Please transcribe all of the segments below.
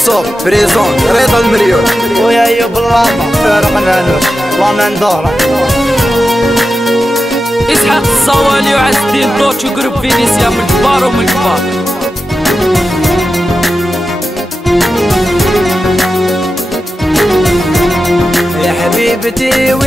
منصور بريزون رضا المليون. ويا أيوب اللامة فارق نانوش الله من دورة إسحاق الصوالي وعز الدين دوتش وجروب فينيسيا من الكبار ومن الكبار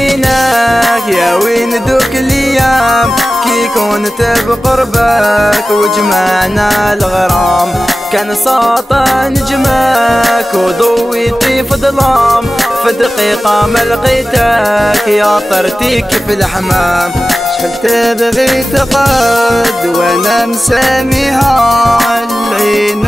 وينك يا وين ذوك الأيام؟ كي كنت بقربك وجمعنا الغرام. كان ساطع نجمك وضويتي في ظلام في دقيقة ما لقيتك يا طرتي في الحمام. شفت بغيت قد وأنا مساميها. العين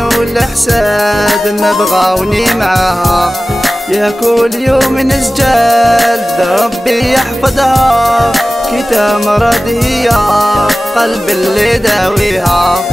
والحساد ما بغاوني معاها يا كل يوم نسجل ربي يحفظها. تمرض هي قلب اللي داويها.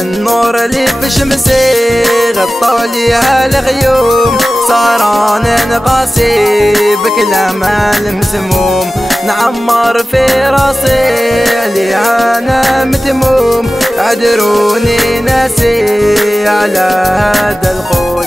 النور اللي في شمسي غطى هالغيوم صار أنا قاسي بكلام المسموم نعمر في راسي اللي أنا متموم. عذروني ناسي على هذا الخون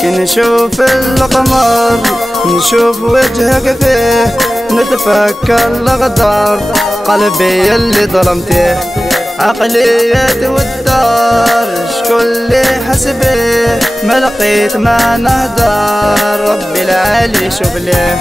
كي نشوف القمر نشوف وجهك فيه نتفكر الغدار قلبي اللي ظلمته. عقلية والدار شكون اللي حسبه؟ ما لقيت ما نهدر ربي العالي شوف ليه.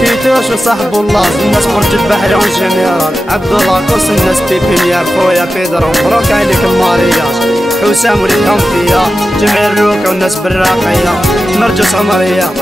تيتوش وصاحب الله الناس برج البحر جنرال عبد الله قوس الناس بيبينيار خويا بيدرو مبروك عليك المارياج حسام ولد فيا جميع الروكة والناس بالراقية. مرجس عمرية.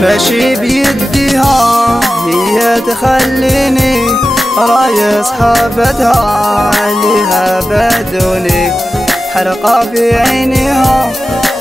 ماشي بيديها هي تخليني راي صحابتها عليها بدوني حرقة في عينيها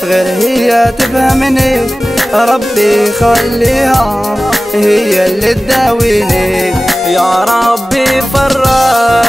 غير هي تفهمني ربي خليها هي اللي تداويني. يا ربي فرج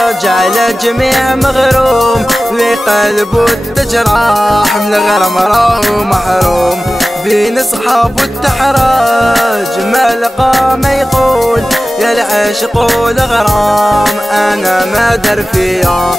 على جميع مغروم لقلبه التجراح من غير مراه محروم. بين اصحاب التحراج ما لقى ما يقول يا العشق والغرام أنا ما در فيها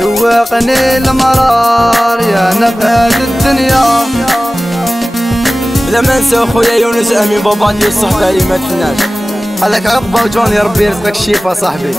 ذوقني المرار يا نفهد الدنيا. لما ننسى خويا يونس امين بابا ديال الصحبه اللي ما تفناش هذاك عقبة وجوني ربي يرزقك الشيفه صاحبي.